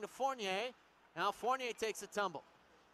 to Fournier. Now Fournier takes a tumble.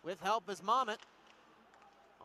With help is Mamet.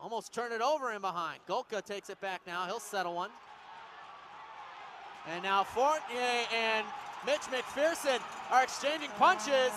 Almost turn it over in behind. Golka takes it back now. He'll settle one. And now Fournier and Mitch McPherson are exchanging punches.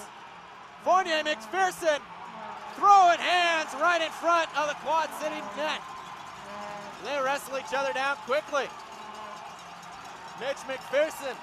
Fournier McPherson throwing hands right in front of the Quad City net. They wrestle each other down quickly. Mitch McPherson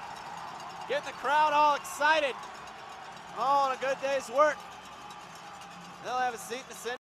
getting the crowd all excited. On a good day's work. They'll have a seat in the center.